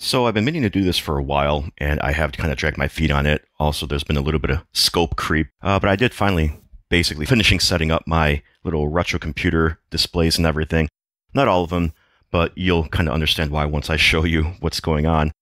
So I've been meaning to do this for a while, and I have kind of dragged my feet on it. Also, there's been a little bit of scope creep, uh, but I did finally basically finishing setting up my little retro computer displays and everything. Not all of them, but you'll kind of understand why once I show you what's going on.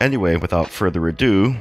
Anyway, without further ado,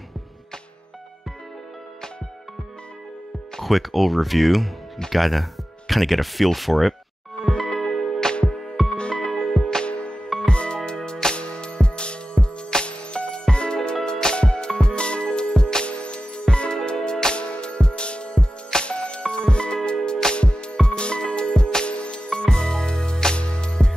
quick overview. You gotta kind of get a feel for it.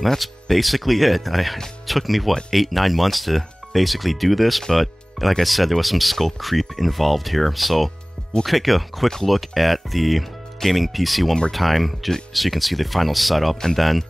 That's basically it. I, it took me, what, eight, nine months to basically do this, but like I said, there was some scope creep involved here. So We'll take a quick look at the gaming PC one more time so you can see the final setup, and then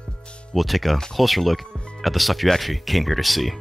we'll take a closer look at the stuff you actually came here to see.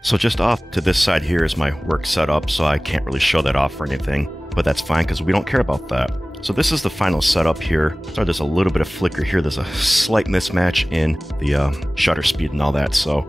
So just off to this side here is my work setup, so I can't really show that off or anything, but that's fine because we don't care about that. So this is the final setup here. Sorry, there's a little bit of flicker here. There's a slight mismatch in the uh, shutter speed and all that. So,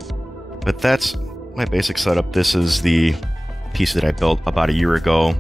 but that's my basic setup. This is the piece that I built about a year ago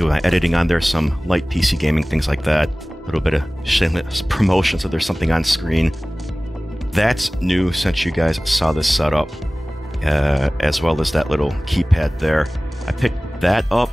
doing editing on there, some light PC gaming, things like that. A little bit of shameless promotion so there's something on screen. That's new since you guys saw this setup, uh, as well as that little keypad there. I picked that up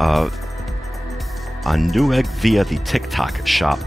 uh, on Newegg via the TikTok shop.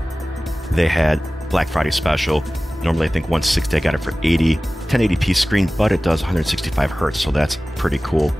They had Black Friday special. Normally, I think 160. I got it for 80, 1080p screen, but it does 165 hertz, so that's pretty cool.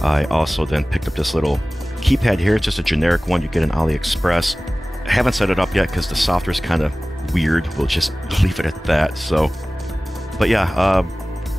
I also then picked up this little keypad here, it's just a generic one you get in AliExpress. I haven't set it up yet because the software is kind of weird. We'll just leave it at that. So, but yeah, uh,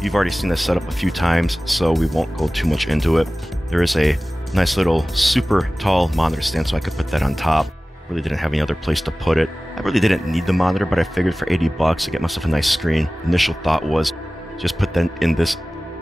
you've already seen this set up a few times, so we won't go too much into it. There is a nice little super tall monitor stand, so I could put that on top. Really didn't have any other place to put it. I really didn't need the monitor, but I figured for 80 bucks to get myself a nice screen. Initial thought was just put that in this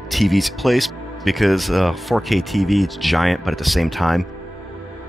TV's place because uh, 4K TV, it's giant, but at the same time,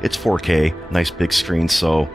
it's 4K, nice big screen, so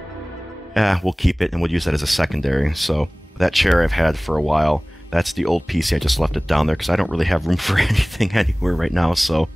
eh, we'll keep it and we'll use that as a secondary. So that chair I've had for a while, that's the old PC. I just left it down there because I don't really have room for anything anywhere right now. So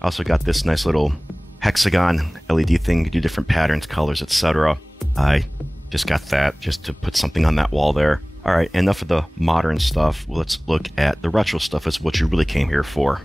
I also got this nice little hexagon LED thing, You do different patterns, colors, etc. I just got that just to put something on that wall there. All right, enough of the modern stuff. Let's look at the retro stuff as what you really came here for.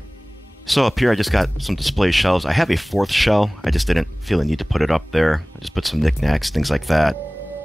So up here I just got some display shelves. I have a fourth shell. I just didn't feel a need to put it up there. I just put some knickknacks, things like that.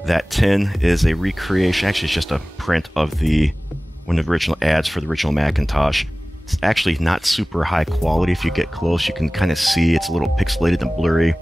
That tin is a recreation. Actually, it's just a print of the one of the original ads for the original Macintosh. It's actually not super high quality. If you get close, you can kind of see it's a little pixelated and blurry.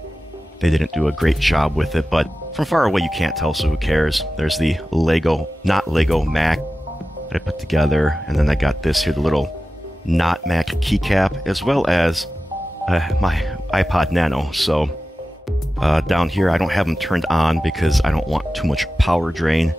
They didn't do a great job with it, but from far away you can't tell, so who cares? There's the Lego, not Lego Mac that I put together, and then I got this here, the little not Mac keycap, as well as uh, my iPod Nano. So uh, down here, I don't have them turned on because I don't want too much power drain.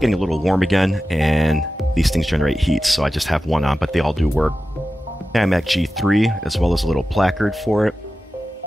Getting a little warm again, and these things generate heat, so I just have one on, but they all do work. iMac G3, as well as a little placard for it.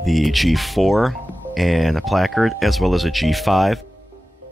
The G4, and a placard, as well as a G5,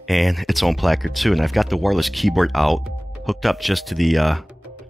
and its own placard too. And I've got the wireless keyboard out, hooked up just to the uh,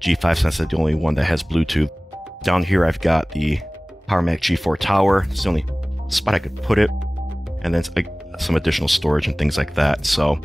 G5 since it's the only one that has Bluetooth. Down here I've got the PowerMac G4 tower. It's the only spot I could put it. And then some additional storage and things like that. So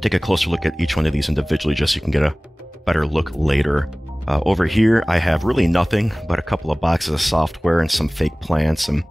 take a closer look at each one of these individually just so you can get a better look later. Uh, over here, I have really nothing but a couple of boxes of software and some fake plants and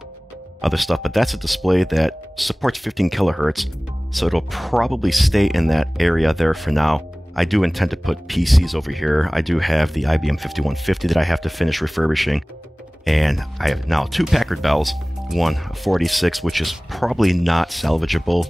other stuff, but that's a display that supports 15 kilohertz, so it'll probably stay in that area there for now. I do intend to put PCs over here. I do have the IBM 5150 that I have to finish refurbishing. And I have now two Packard Bells, one 46, which is probably not salvageable,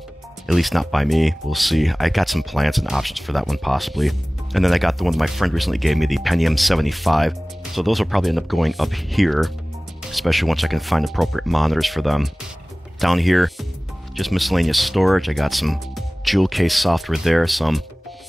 at least not by me. We'll see. I got some plans and options for that one possibly. And then I got the one my friend recently gave me, the Pentium 75. So those will probably end up going up here, especially once I can find appropriate monitors for them. Down here, just miscellaneous storage. I got some jewel case software there, some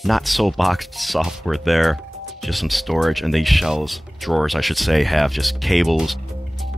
not so boxed software there, just some storage. And these shelves, drawers, I should say, have just cables,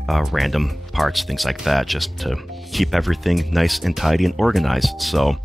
uh, random parts, things like that, just to keep everything nice and tidy and organized. So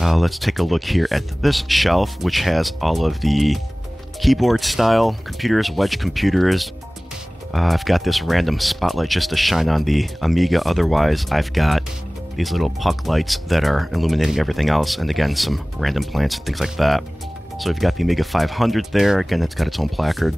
uh, let's take a look here at this shelf, which has all of the keyboard style computers, wedge computers. Uh, I've got this random spotlight just to shine on the Amiga. Otherwise, I've got these little puck lights that are illuminating everything else, and again, some random plants and things like that. So we've got the Amiga 500 there. Again, it's got its own placard.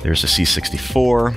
There's the C64.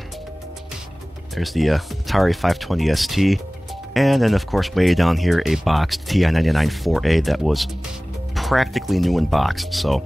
There's the uh, Atari 520 ST. And then, of course, way down here, a boxed TI-99 4A that was practically new in box. So,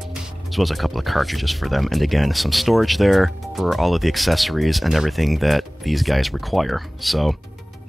as well as a couple of cartridges for them. And again, some storage there for all of the accessories and everything that these guys require. So,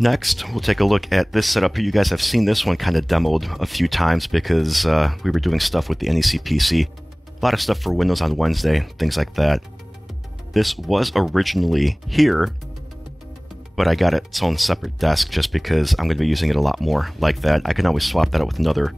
next, we'll take a look at this setup here. You guys have seen this one kind of demoed a few times because uh, we were doing stuff with the NEC PC. A lot of stuff for Windows on Wednesday, things like that. This was originally here but I got its own separate desk just because I'm going to be using it a lot more like that. I can always swap that out with another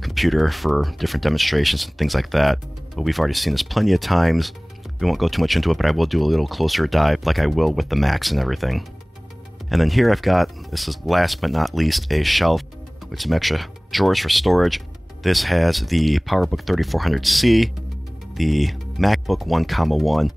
computer for different demonstrations and things like that. But we've already seen this plenty of times. We won't go too much into it, but I will do a little closer dive like I will with the Macs and everything. And then here I've got, this is last but not least, a shelf with some extra drawers for storage. This has the PowerBook 3400C, the MacBook 1, 1,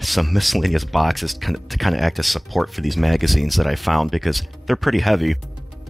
some miscellaneous boxes to kind of act as support for these magazines that I found because they're pretty heavy.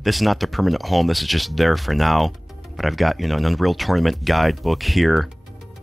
This is not their permanent home, this is just there for now. But I've got, you know, an Unreal Tournament guidebook here.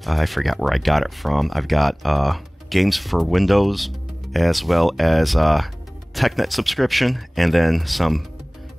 Uh, I forgot where I got it from. I've got uh, games for Windows, as well as uh, TechNet subscription, and then some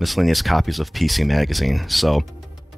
miscellaneous copies of PC Magazine. So,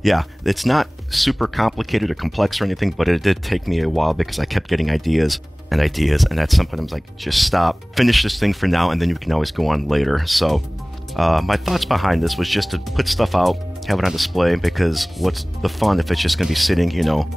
yeah, it's not super complicated or complex or anything, but it did take me a while because I kept getting ideas and ideas. And at some point, I was like, just stop, finish this thing for now, and then you can always go on later. So, uh, my thoughts behind this was just to put stuff out, have it on display, because what's the fun if it's just going to be sitting, you know,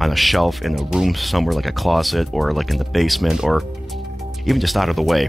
on a shelf in a room somewhere like a closet or like in the basement or even just out of the way?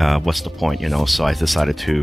Uh, what's the point, you know? So I decided to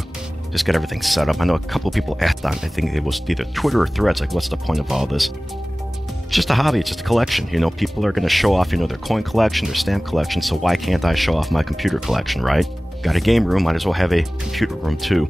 just get everything set up. I know a couple people asked on, I think it was either Twitter or Threads, like, what's the point of all this? just a hobby, it's just a collection. You know, people are going to show off, you know, their coin collection, their stamp collection, so why can't I show off my computer collection, right? Got a game room, might as well have a computer room too.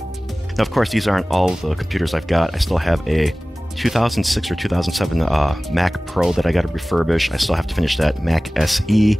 Now, of course, these aren't all the computers I've got. I still have a 2006 or 2007 uh, Mac Pro that I got to refurbish. I still have to finish that Mac SE.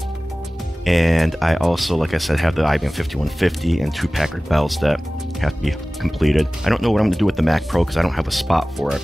And I also, like I said, have the IBM 5150 and two Packard Bells that have to be completed. I don't know what I'm going to do with the Mac Pro because I don't have a spot for it.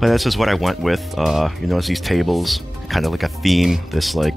But this is what I went with. Uh, you notice these tables, kind of like a theme, this like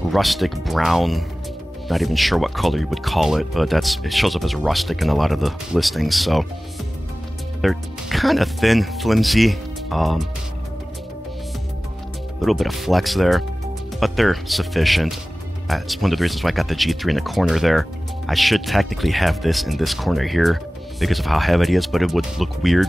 rustic brown, not even sure what color you would call it, but that's it shows up as rustic in a lot of the listings. So they're kind of thin, flimsy, um, a little bit of flex there, but they're sufficient. That's one of the reasons why I got the G3 in the corner there. I should technically have this in this corner here because of how heavy it is, but it would look weird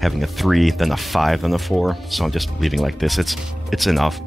having a three, then a five, then a four. So I'm just leaving like this. It's it's enough.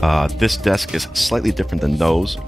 Uh, this desk is slightly different than those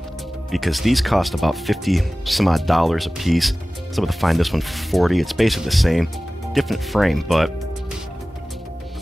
because these cost about 50 some odd dollars a piece. I was able to find this one for 40. It's basically the same, different frame, but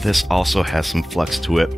this also has some flex to it.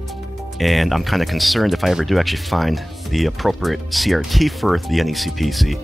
And I'm kind of concerned if I ever do actually find the appropriate CRT for the NEC PC.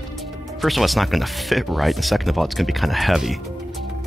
First of all, it's not going to fit right, and second of all, it's going to be kind of heavy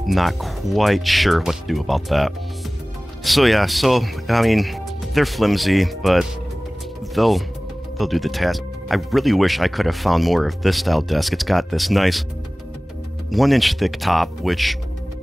not quite sure what to do about that. So yeah, so I mean, they're flimsy, but they'll they'll do the task. I really wish I could have found more of this style desk. It's got this nice one inch thick top, which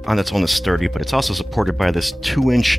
on its own is sturdy, but it's also supported by this two inch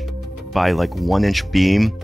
by like one inch beam,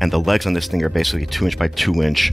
and the legs on this thing are basically two inch by two inch.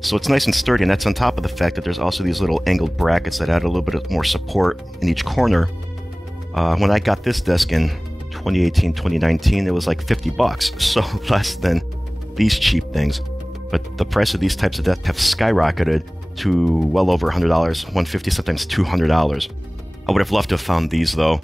So it's nice and sturdy, and that's on top of the fact that there's also these little angled brackets that add a little bit more support in each corner uh, when I got this desk in 2018, 2019, it was like 50 bucks, so less than these cheap things. But the price of these types of desks have skyrocketed to well over $100, 150 sometimes $200. I would have loved to have found these though,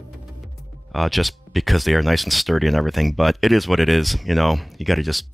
uh, just because they are nice and sturdy and everything. But it is what it is, you know. You got to just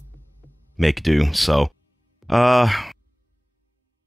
make do. So, uh,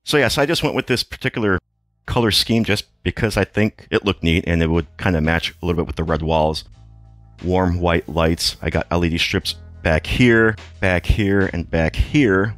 so yes, yeah, so I just went with this particular color scheme just because I think it looked neat and it would kind of match a little bit with the red walls. Warm white lights. I got LED strips back here, back here, and back here.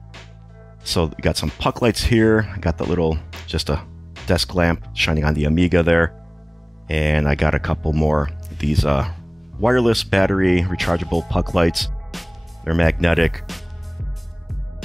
So we got some puck lights here. I got the little, just a desk lamp shining on the Amiga there. And I got a couple more these uh, wireless battery rechargeable puck lights. They're magnetic.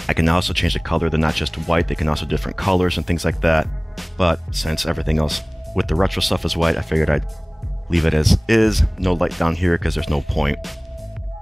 I can also change the color. They're not just white, they can also different colors and things like that. But since everything else with the retro stuff is white, I figured I'd leave it as is. No light down here because there's no point.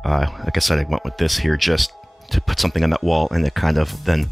Uh, like I said, I went with this here just to put something on that wall and it kind of then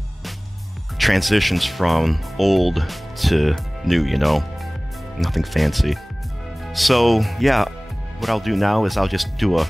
transitions from old to new, you know? Nothing fancy. So, yeah, what I'll do now is I'll just do a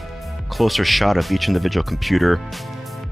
closer shot of each individual computer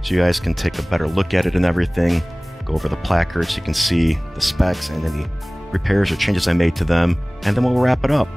so you guys can take a better look at it and everything. Go over the placards so you can see the specs and any repairs or changes I made to them, and then we'll wrap it up.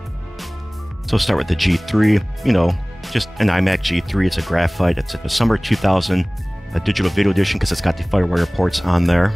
So start with the G3, you know, just an iMac G3. It's a graphite. It's a summer 2000 a digital video edition because it's got the FireWire ports on there.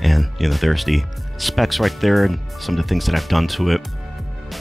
And, you know, there's the specs right there and some of the things that I've done to it.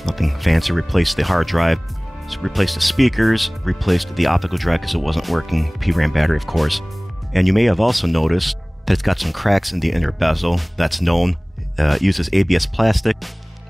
Nothing fancy. Replaced the hard drive, replaced the speakers, replaced the optical drive because it wasn't working, PRAM battery, of course. And you may have also noticed that it's got some cracks in the inner bezel. That's known. Uh, it uses ABS plastic,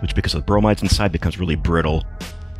which because of the bromides inside becomes really brittle.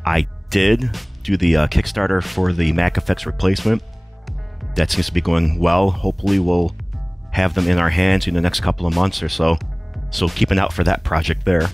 I did do the uh, Kickstarter for the MacEffects replacement. That seems to be going well. Hopefully, we'll have them in our hands in the next couple of months or so. So keep an out for that project there.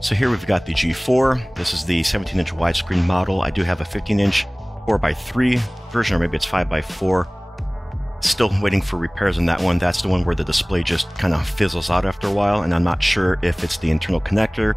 So here we've got the G4. This is the 17-inch widescreen model. I do have a 15-inch 4x3 version, or maybe it's 5x4. Still waiting for repairs on that one. That's the one where the display just kind of fizzles out after a while, and I'm not sure if it's the internal connector,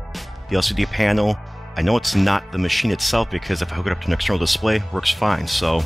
the LCD panel. I know it's not the machine itself because if I hook it up to an external display, it works fine. So,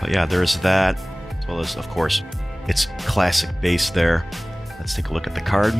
but yeah, there's that, as well as, of course, its classic base there. Let's take a look at the card.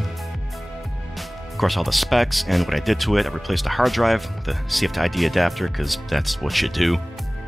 Course, all the specs and what I did to it. I replaced the hard drive the CF to IDE adapter because that's what you do.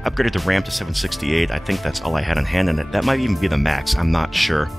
Upgraded the RAM to 768. I think that's all I had on hand, and that might even be the max. I'm not sure.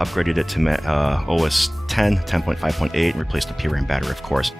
Upgraded it to uh, OS 10, 10.5.8, and replaced the PRAM battery, of course.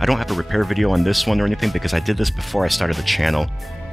I don't have a repair video on this one or anything because I did this before I started the channel,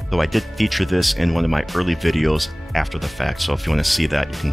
though I did feature this in one of my early videos after the fact. So if you want to see that, you can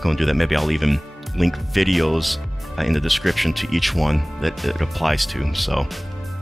go and do that. Maybe I'll even link videos Uh, in the description to each one that, it applies to. So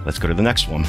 let's go to the next one.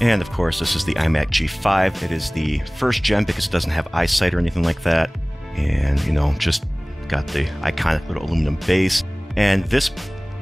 And of course, this is the iMac G5. It is the first gen because it doesn't have iSight or anything like that. And, you know, just got the iconic little aluminum base. And this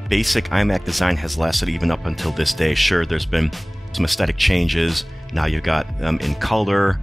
basic iMac design has lasted even up until this day. Sure, there's been some aesthetic changes. Now you've got them in color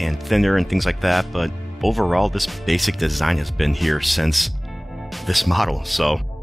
and thinner and things like that. But overall, this basic design has been here since this model. So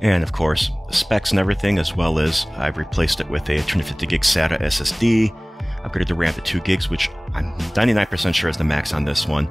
and of course, specs and everything, as well as I've replaced it with a 250 gig SATA SSD, upgraded the RAM to 2 gigs, which I'm 99% sure is the max on this one.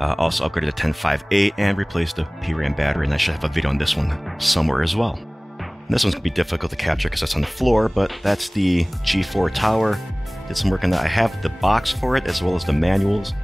Uh, also upgraded to 1058 and replaced the PRAM battery, and I should have a video on this one somewhere as well. And this one's gonna be difficult to capture because it's on the floor, but that's the G4 tower. Did some work on that. I have the box for it as well as the manuals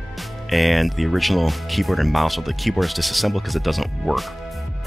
and the original keyboard and mouse. So the keyboard is disassembled because it doesn't work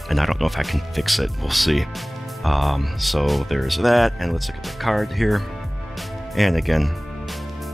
and I don't know if I can fix it. We'll see. Um, so there's that, and let's look at the card here. And again,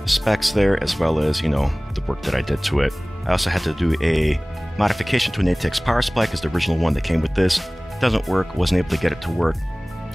specs there, as well as, you know, the work that I did to it. I also had to do a modification to an ATX power supply because the original one that came with this doesn't work, wasn't able to get it to work.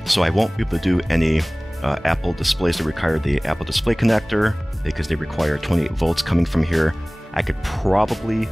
So I won't be able to do any uh, Apple displays that require the Apple Display connector because they require 28 volts coming from here. I could probably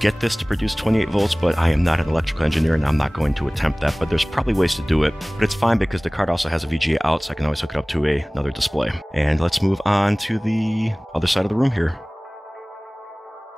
get this to produce 28 volts, but I am not an electrical engineer and I'm not going to attempt that. But there's probably ways to do it. But it's fine because the card also has a VGA out, so I can always hook it up to a, another display. And let's move on to the other side of the room here.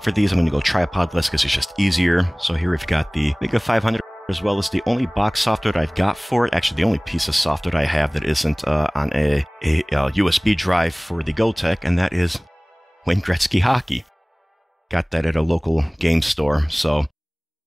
For these, I'm going to go tripodless because it's just easier. So here we've got the Amiga 500 as well as the only box software that I've got for it. Actually, the only piece of software I have that isn't uh, on a, a, a USB drive for the Gotek, and that is Wayne Gretzky Hockey. Got that at a local game store. So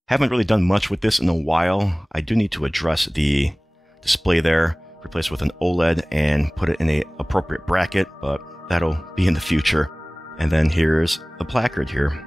haven't really done much with this in a while. I do need to address the display there, replace with an OLED and put it in a appropriate bracket, but that'll be in the future. And then here's the placard here.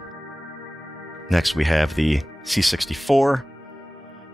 Next we have the C64.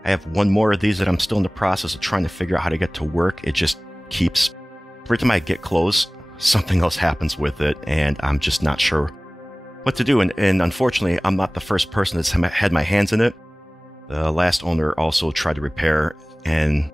I have one more of these that I'm still in the process of trying to figure out how to get to work. It just keeps, every time I get close, something else happens with it, and I'm just not sure what to do. And, and unfortunately, I'm not the first person that's had my hands in it. The last owner also tried to repair, and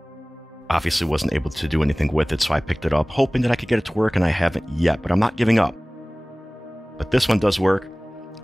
obviously wasn't able to do anything with it, so I picked it up, hoping that I could get it to work, and I haven't yet, but I'm not giving up. But this one does work.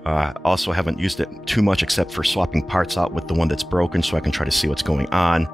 Uh, also I haven't used it too much except for swapping parts out with the one that's broken so I can try to see what's going on.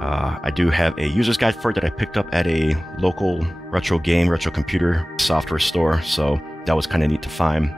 Uh, I do have a user's guide for it that I picked up at a local retro game, retro computer software store, so that was kind of neat to find.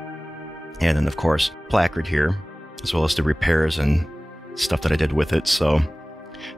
And then, of course, placard here, as well as the repairs and stuff that I did with it. So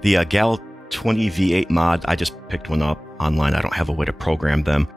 the uh, Gal 20 V8 mod, I just picked one up online. I don't have a way to program them,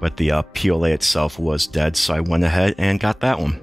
but the uh, PLA itself was dead, so I went ahead and got that one.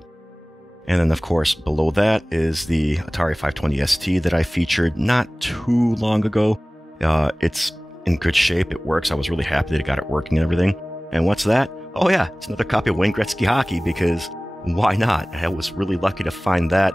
And then, of course, below that is the Atari 520 ST that I featured not too long ago. Uh, it's in good shape. It works. I was really happy that I got it working and everything. And what's that? Oh, yeah, it's another copy of Wayne Gretzky Hockey because why not? I was really lucky to find that.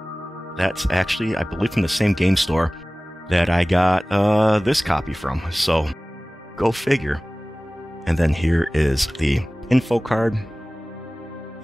That's actually, I believe, from the same game store that I got uh, this copy from. So go figure. And then here is the info card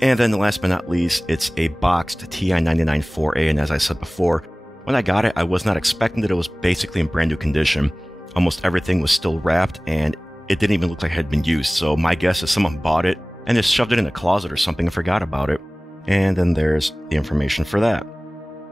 and then last but not least, it's a boxed TI-99 4A, and as I said before, when I got it, I was not expecting that it was basically in brand new condition. Almost everything was still wrapped, and it didn't even look like it had been used, so my guess is someone bought it and just shoved it in a closet or something and forgot about it. And then there's the information for that.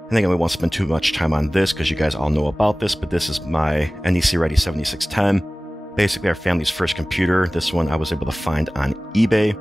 And again, we won't spend too much time on this because you guys all know about this, but this is my NEC Ready 7610. Basically, our family's first computer. This one I was able to find on eBay.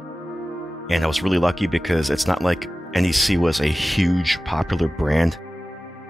And I was really lucky because it's not like NEC was a huge popular brand.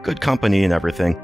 Good company and everything.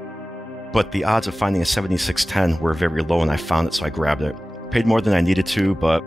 But the odds of finding a 7610 were very low and I found it so I grabbed it. Paid more than I needed to, but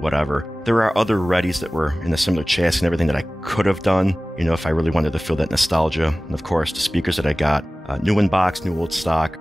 whatever. There are other Readies that were in a similar chassis and everything that I could have done, you know, if I really wanted to feel that nostalgia. And of course, the speakers that I got, uh, new in box, new old stock.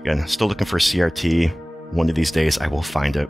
Again, still looking for a CRT. One of these days I will find it.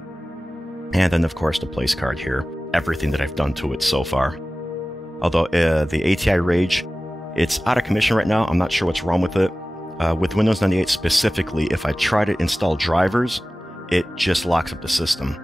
And then, of course, the place card here everything that I've done to it so far. Although uh, the ATI Rage, it's out of commission right now. I'm not sure what's wrong with it. Uh, with Windows 98 specifically, if I try to install drivers, it just locks up the system.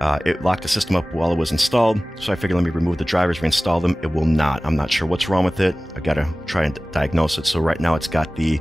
Uh, it locked the system up while it was installed, so I figured let me remove the drivers, reinstall them. It will not. I'm not sure what's wrong with it. I gotta try and diagnose it. So right now it's got the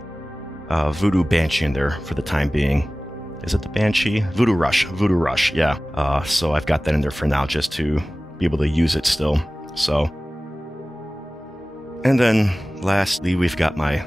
uh, Voodoo Banshee in there for the time being. Is it the Banshee? Voodoo Rush. Voodoo Rush, yeah. Uh, so I've got that in there for now just to be able to use it still. So. And then lastly, we've got my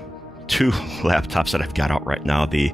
two laptops that I've got out right now. The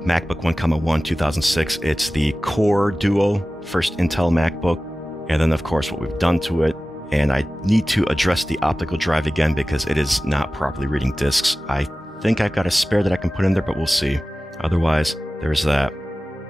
MacBook One, One 2006. It's the Core Duo, first Intel MacBook. And then, of course, what we've done to it. And I need to address the optical drive again because it is not properly reading disks. I think I've got a spare that I can put in there, but we'll see. Otherwise, there's that.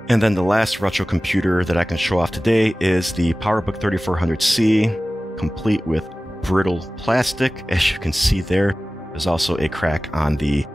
And then the last retro computer that I can show off today is the PowerBook 3400C, complete with brittle plastic. As you can see there, there's also a crack on the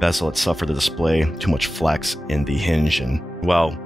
bezel itself suffered the display, too much flex in the hinge, and well,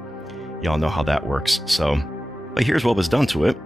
y'all know how that works. So, but here's what was done to it.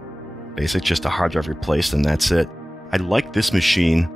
Basically, just a hard drive replaced, and that's it. I like this machine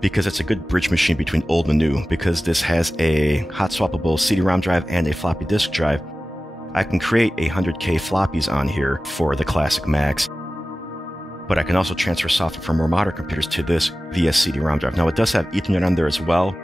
because it's a good bridge machine between old and new because this has a hot swappable CD-ROM drive and a floppy disk drive. I can create 100K floppies on here for the classic Macs, but I can also transfer software from more modern computers to this via CD-ROM drive. Now it does have Ethernet on there as well,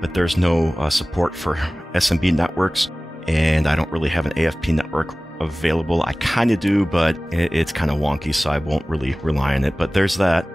but there's no uh, support for SMB networks, and I don't really have an AFP network available. I kind of do, but it's kind of wonky, so I won't really rely on it. But there's that.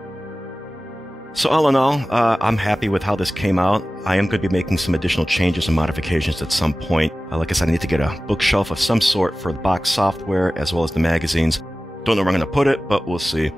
So all in all, uh, I'm happy with how this came out. I am going to be making some additional changes and modifications at some point. Uh, like I said, I need to get a bookshelf of some sort for the box software as well as the magazines. Don't know where I'm going to put it, but we'll see.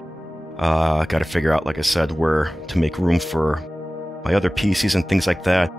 Uh, got to figure out, like I said, where to make room for my other PCs and things like that,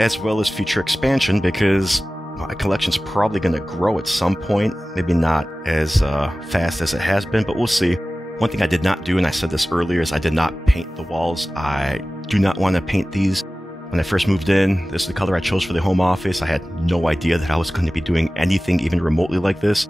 as well as future expansion because my collection's probably going to grow at some point. Maybe not as uh, fast as it has been, but we'll see. One thing I did not do, and I said this earlier, is I did not paint the walls. I do not want to paint these. When I first moved in, this is the color I chose for the home office. I had no idea that I was going to be doing anything even remotely like this.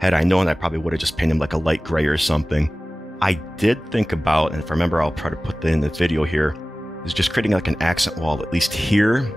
Had I known, I probably would have just painted them like a light gray or something. I did think about, and if I remember, I'll try to put that in the video here, is just creating like an accent wall, at least here,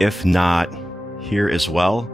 if not here as well.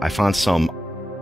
I found some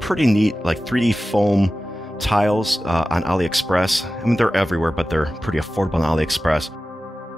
pretty neat, like 3D foam tiles uh, on AliExpress. I mean, they're everywhere, but they're pretty affordable on AliExpress.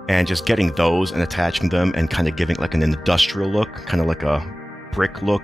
And just getting those and attaching them and kind of giving like an industrial look, kind of like a brick look.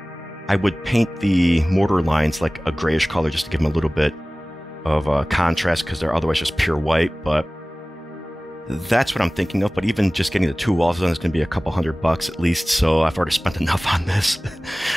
I would paint the mortar lines like a grayish color just to give them a little bit of uh, contrast because they're otherwise just pure white. But that's what I'm thinking of. But even just getting the two walls done is going to be a couple hundred bucks at least. So I've already spent enough on this.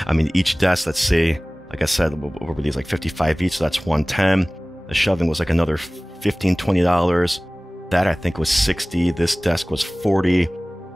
I mean, each desk, let's see, like I said, over these like 55 each, so that's 110. The shelving was like another 15 $20. That I think was 60. This desk was 40.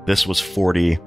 This was 40.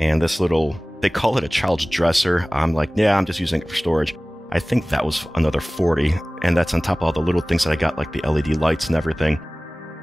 And this little, they call it a child's dresser. I'm like, yeah, I'm just using it for storage. I think that was another 40. And that's on top of all the little things that I got, like the LED lights and everything.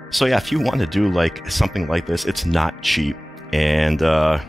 So yeah, if you want to do like something like this, it's not cheap. And uh,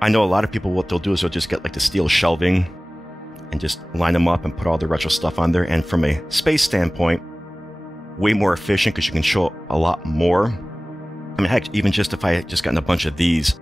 I know a lot of people, what they'll do is they'll just get like the steel shelving and just line them up and put all the retro stuff on there. And from a space standpoint, way more efficient because you can show a lot more. I mean, heck, even just if I had just gotten a bunch of these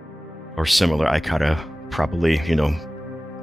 or similar, I kind of probably, you know,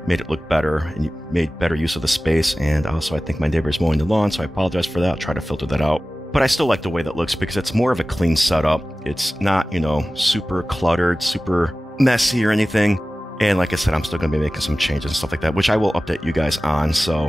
made it look better and made better use of the space. And also, I think my neighbor is mowing the lawn, so I apologize for that. I'll try to filter that out. But I still like the way that looks because it's more of a clean setup. It's not, you know, super cluttered, super messy or anything. And like I said, I'm still going to be making some changes and stuff like that, which I will update you guys on. So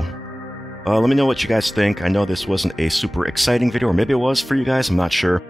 uh, let me know what you guys think. I know this wasn't a super exciting video, or maybe it was for you guys. I'm not sure.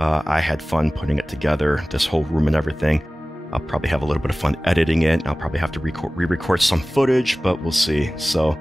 Uh, I had fun putting it together, this whole room and everything. I'll probably have a little bit of fun editing it. I'll probably have to re-record some footage, but we'll see. So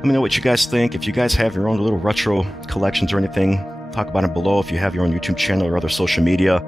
let me know what you guys think. If you guys have your own little retro collections or anything, talk about it below. If you have your own YouTube channel or other social media,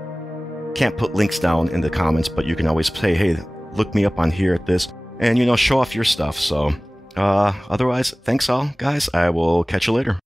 can't put links down in the comments, but you can always say, hey, look me up on here at this, and you know, show off your stuff. So, uh, otherwise, thanks all, guys. I will catch you later.